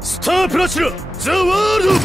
スタープラチナザ・ワールド。生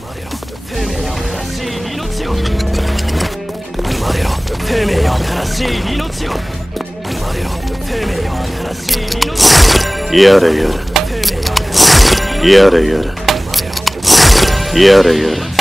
まれろ。生命よ新しい命を。生まれろ。生命よ新しい命を。生まれろ生命よ新しい命を。やれやれやれやれやれやれ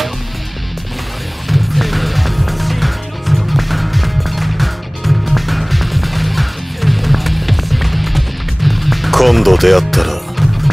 今度出会ったら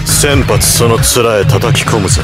先発その面へ叩き込むぜ。